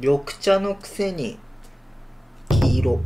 緑茶のくせに黄色。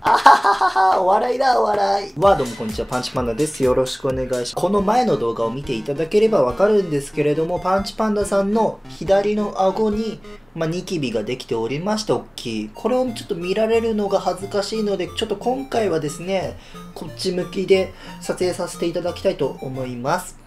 あはははお笑いだお笑い。わーどうもこんにちは。パンチパンダです。よろしくお願いします。この前の動画を見ていただければわかるんですけれどもパンチパンダさんの左の顎にまあ、ニキビができておりまして大きい。これをちょっと見られるのが恥ずかしいのでちょっと今回はですねこっち向きで撮影させていただきたいと思います。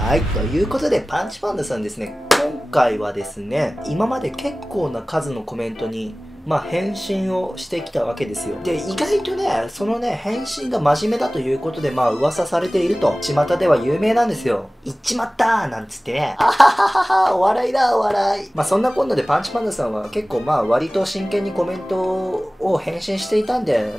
はい。ということでパンチパンダさんですね。今回はですね今まで結構な数のコメントにまあ、返信をしてきたわけですよ。で、意外とね、そのね、返信が真面目だということで、まあ、噂されていると、巷では有名なんですよ。言っちまったーなんつってね。あはははお笑いだお笑いまあ、そんなこんなでパンチパンダさんは結構まあ、割と真剣にコメントを返信していたんで、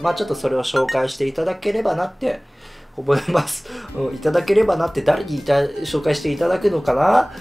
まあ、ちょっとそれを紹介していただければなって思います。うん、いただければなって誰にいた紹介していただくのかな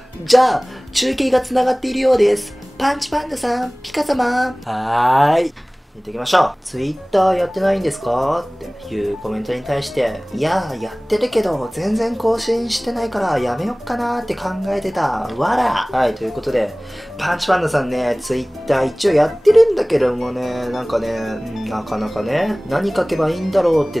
じゃあ、中継がつながっているようです。パンチパンダさん、ピカ様。はーい。見ていきましょう。ツイッターやってないんですか？っていうコメントに対して、いやー、やってるけど、全然更新してないからやめよっかなーって考えてた。わらはい、ということで、パンチパンダさんね、ツイッター一応やってるんだけどもね、なんかね、うんなかなかね、何書けばいいんだろうって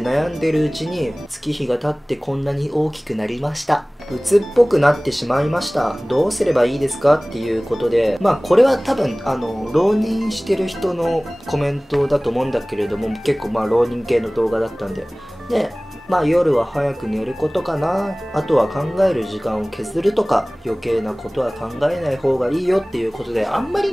悩んでるうちに、月日が経ってこんなに大きくなりました。鬱っぽくなってしまいました。どうすればいいですかっていうことで、まあこれは多分、あの、浪人してる人のコメントだと思うんだけれども、結構まあ浪人系の動画だったんで。で、まあ夜は早く寝ることかな。あとは考える時間を削るとか、余計なことは考えない方がいいよっていうことで、あんまり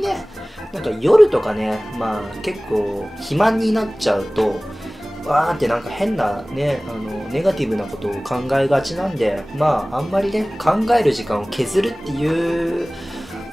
ね、なんか夜とかね、まあ結構肥満になっちゃうと、わーってなんか変なね、あの、ネガティブなことを考えがちなんで、まああんまりね、考える時間を削るっていう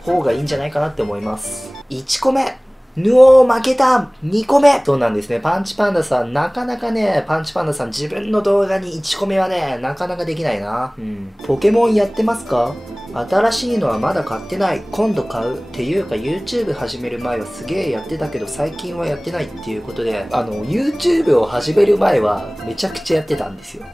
方がいいんじゃないかなって思います。1個目ぬお負けた !2 個目そうなんですね。パンチパンダさん、なかなかね、パンチパンダさん自分の動画に1個目はね、なかなかできないな。うん。ポケモンやってますか？新しいのはまだ買ってない。今度買う。っていうか YouTube 始める前はすげえやってたけど最近はやってないっていうことで、あの、YouTube を始める前はめちゃくちゃやってたんですよ。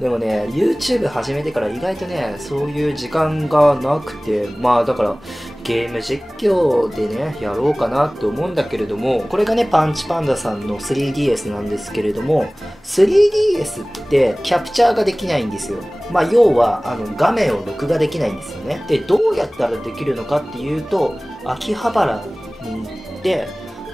でもね、YouTube 始めてから意外とね、そういう時間がなくて、まあだから、ゲーム実況でね、やろうかなって思うんだけれども、これがね、パンチパンダさんの 3DS なんですけれども、3DS ってキャプチャーができないんですよ。まあ、要は、あの、画面を録画できないんですよね。で、どうやったらできるのかっていうと、秋葉原に行って、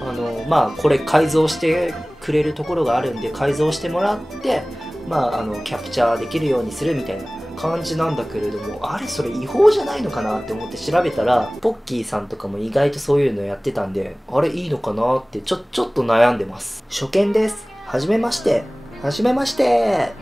あの、まあ、これ改造してくれるところがあるんで、改造してもらって、まあ、あの、キャプチャーできるようにするみたいな感じなんだけれどもあれそれ違法じゃないのかなって思って調べたらポッキーさんとかも意外とそういうのやってたんであれいいのかなってちょちょっと悩んでます。初見です。はじめまして。はじめまして。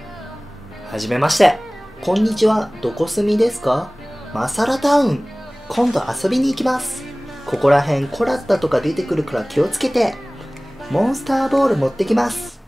はじめまして。こんにちは。どこ住みですか？マサラタウン。今度遊びに行きます。ここら辺コラッタとか出てくるから気をつけて。モンスターボール持ってきます。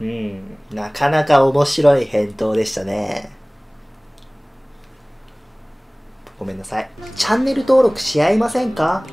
うん。なかなか面白い返答でしたね。ごめんなさい。チャンネル登録し合いませんか？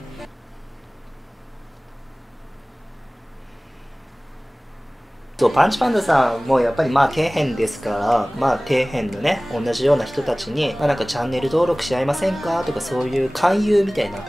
そう、パンチパンダさんもやっぱりまあ底辺ですから、まあ底辺のね、同じような人たちに、まあなんかチャンネル登録し合いませんか？とかそういう勧誘みたいな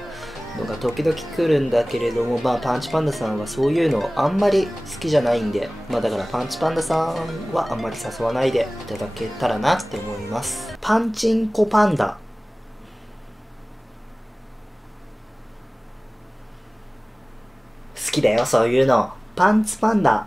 のが時々来るんだけれども、まあパンチパンダさんはそういうのあんまり好きじゃないんで、まあだからパンチパンダさんはあんまり誘わないでいただけたらなって思います。パンチンコパンダ。好きだよ、そういうの。パンツパンダ。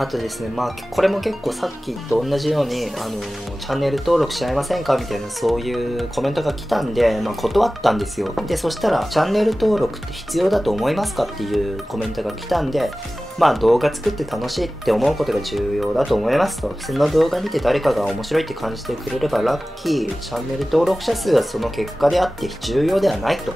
あとですね、まあ、これも結構さっきと同じように、あのチャンネル登録しちゃいませんかみたいなそういうコメントが来たんで、まあ、断ったんですよ。で、そしたら、チャンネル登録って必要だと思いますかっていうコメントが来たんで、まあ動画作って楽しいって思うことが重要だと思いますと。その動画見て誰かが面白いって感じてくれればラッキー。チャンネル登録者数はその結果であって重要ではないと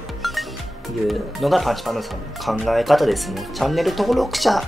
いうのがパンチパンダさんの考え方ですね。チャンネル登録者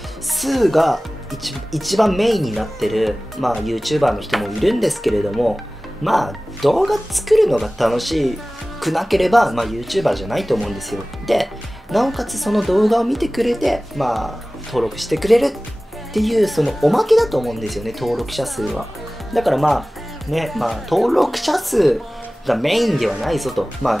数が一一番メインになってる、まあ YouTuber の人もいるんですけれども、まあ動画作るのが楽しくなければ、まあ YouTuber じゃないと思うんですよ。で、なおかつその動画を見てくれて、まあ、登録してくれるっていう、そのおまけだと思うんですよね、登録者数は。だからまあ、ね、まあ、登録者数がメインではないぞとまあ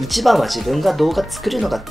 一番は自分が動画作るのが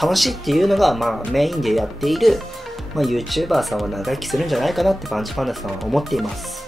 楽しいっていうのが、まあ、メインでやっている、まあ、YouTuber さんは長生きするんじゃないかなってパンチパンダさんは思っています。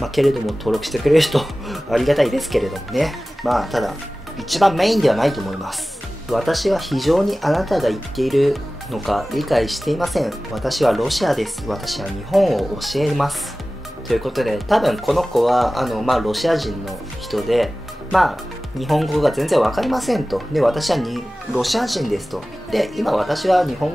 まあ、けれども登録してくれる人 ありがたいですけれどもね。まあただ一番メインではないと思います。私は非常にあなたが言っているのか理解していません。私はロシアです。私は日本を教えます。ということで多分この子はあの、まあ、ロシア人の人でまあ日本語が全然わかりませんと。で、私はにロシア人ですと。で、今私は日本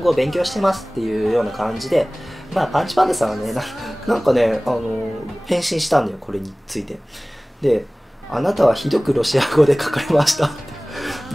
語を勉強してますっていうような感じで、まあ、パンチパンダさんはね、なんかね、あの返信したんだよ、これについて。で、あなたはひどくロシア語で書かれましたって。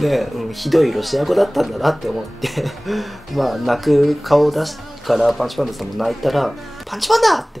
で、うん、ひどいロシア語だったんだなって思って まあ、泣く顔を出しからパンチパンダさんも泣いたら、パンチパンダって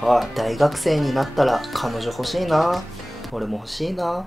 はい、大学生になったら彼女欲しいな。俺も欲しいな。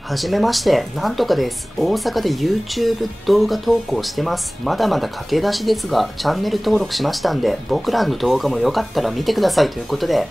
はじめまして、なんとかです。大阪で YouTube 動画投稿してます。まだまだ駆け出しですが、チャンネル登録しましたんで、僕らの動画もよかったら見てくださいということで、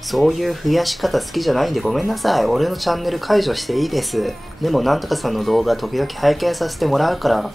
そういう増やし方好きじゃないんでごめんなさい。俺のチャンネル解除していいです。でもなんとかさんの動画時々拝見させてもらうから、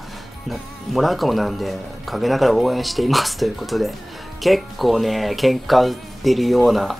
もらうかもなんで、陰ながら応援していますということで、結構ね、喧嘩売ってるような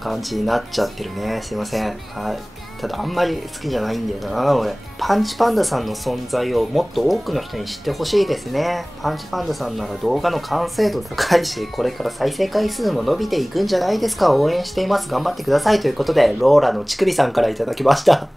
感じになっちゃってるね。すいません。はい。ただあんまり好きじゃないんだよな俺。パンチパンダさんの存在をもっと多くの人に知ってほしいですね。パンチパンダさんなら動画の完成度高いしこれから再生回数も伸びていくんじゃないですか。応援しています。頑張ってください。ということでローラの乳首さんから頂きました。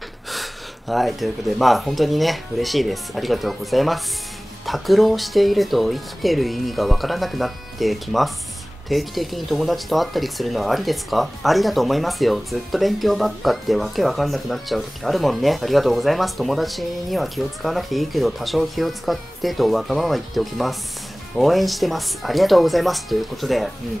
はい。ということでまあ本当にね嬉しいです。ありがとうございます。拓郎していると生きてる意味がわからなくなってきます。定期的に友達と会ったりするのはありですか？ありだと思いますよ。ずっと勉強ばっかってわけわかんなくなっちゃう時あるもんね。ありがとうございます。友達には気を使わなくていいけど、多少気を使ってとわがまま言っておきます。応援してます。ありがとうございます。ということで、うん。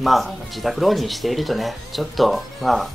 まあ、自宅浪人しているとね、ちょっと、ま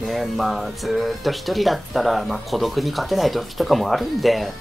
あ、ね、まあ、ずっと一人だったら、まあ、孤独に勝てない時とかもあるんで、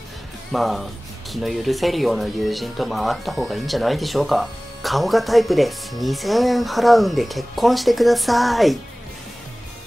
まあ、気の許せるような友人とまあ会った方がいいんじゃないでしょうか。顔がタイプです。2000円払うんで結婚してください。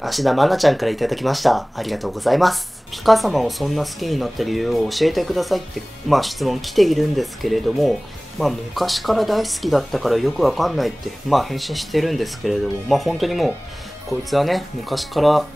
芦田愛菜ちゃんから頂きました。ありがとうございます。ピカ様をそんな好きになった理由を教えてくださいって、まあ質問来ているんですけれども、まあ昔から大好きだったからよくわかんないって、まあ返信してるんですけれども、まあ本当にもう、こいつはね、昔から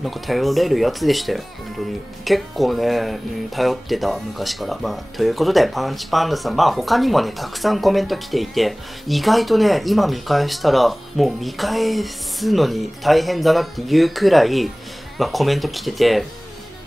なんか頼れるやつでしたよ、本当に。結構ね、うん、頼ってた、昔から。まあ、ということで、パンチパンダさん、まあ他にもね、たくさんコメント来ていて、意外とね、今見返したら、もう見返すのに大変だなっていうくらい、まあコメント来てて、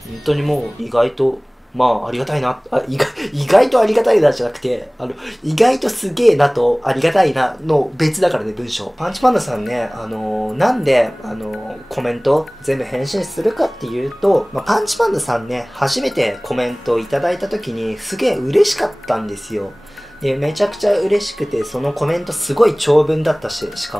本当にもう意外とまあ、ありがたいな。あ意外意外とありがたいなじゃなくて、あの、意外とすげえなとありがたいなの別だからね、文章。パンチパンダさんね、あのー、なんで、あのー、コメント全部返信するかっていうと、まあ、パンチパンダさんね、初めてコメントいただいた時にすげえ嬉しかったんですよ。で、めちゃくちゃ嬉しくて、そのコメントすごい長文だったし、しか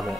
も。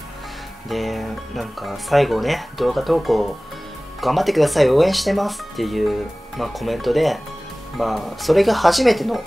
で、なんか最後ね、動画投稿頑張ってください、応援してますっていう、まあ、コメントで、まあそれが初めての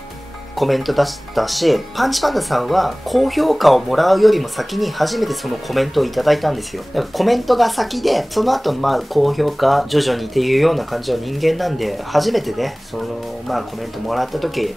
コメント出したしパンチパンダさんは高評価をもらうよりも先に初めてそのコメントをいただいたんですよ。だからコメントが先でその後まあ高評価徐々にっていうような感じの人間なんで初めてねそのまあコメントもらった時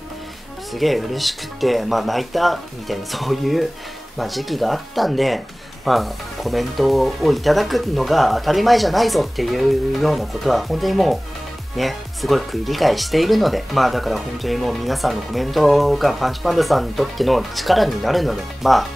すげえ嬉しくてまあ泣いたみたいなそういう、まあ、時期があったんでまあコメントをいただくのが当たり前じゃないぞっていうようなことは本当にもうね、すごく理解しているので、まあだから本当にもう皆さんのコメントがパンチパンダさんにとっての力になるので、まあ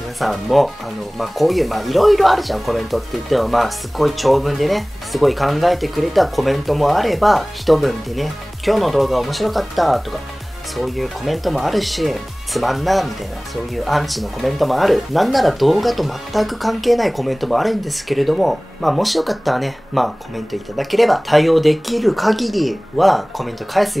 皆さんも、あの、まあこういう、まあいろいろあるじゃん、コメントって言っても、まあすごい長文でね、すごい考えてくれたコメントもあれば、一文でね、今日の動画面白かったとか、そういうコメントもあるし、つまんな、みたいな、そういうアンチのコメントもある。なんなら動画と全く関係ないコメントもあるんですけれども、まあもしよかったらね、まあコメントいただければ対応できる限りはコメント返す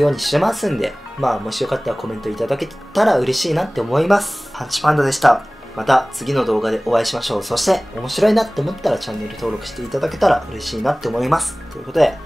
ようにしますんで、まあもしよかったらコメントいただけたら嬉しいなって思います。パンチパンダでした。また次の動画でお会いしましょう。そして面白いなって思ったらチャンネル登録していただけたら嬉しいなって思います。ということで、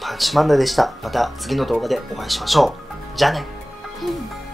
パンチパンダでした。また次の動画でお会いしましょう。じゃあね。嗯。